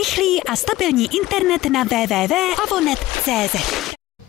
Rychlý a stabilní internet na www.avonet.cz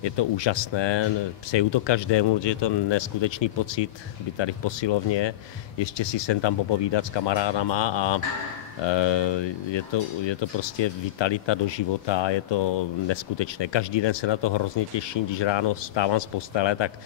Je to úžasné, přeju to každému, že je to neskutečný pocit být tady v posilovně, ještě si sem tam popovídat s kamarádama a je to, je to prostě vitalita do života, je to neskutečné. Každý den se na to hrozně těším, když ráno stávám z postele, tak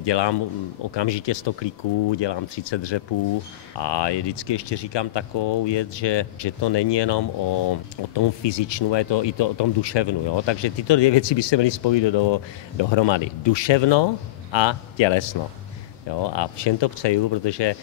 dělám okamžitě 100 kliků, dělám 30 dřepů a vždycky ještě říkám takovou věc, že, že to není jenom o, o tom fyzičnu, je to i to o tom duševnu. Jo? Takže tyto dvě věci by se měly spojit do, dohromady. Duševno a tělesno. Jo? A všem to přeju, protože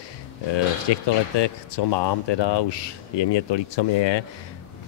v těchto letech, co mám, teda už je mě tolik, co mě je,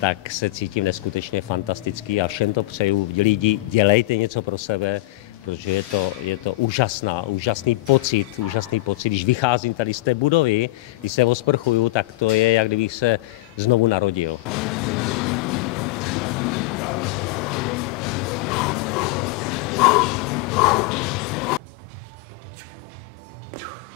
tak se cítím neskutečně fantastický a všem to přeju. Lidi, dělejte něco pro sebe, protože je to, je to úžasná, úžasný pocit, úžasný pocit. Když vycházím tady z té budovy, když se osprchuju, tak to je, jak kdybych se znovu narodil.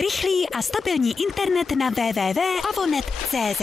Rychlý a stabilní internet na www.avonet.cz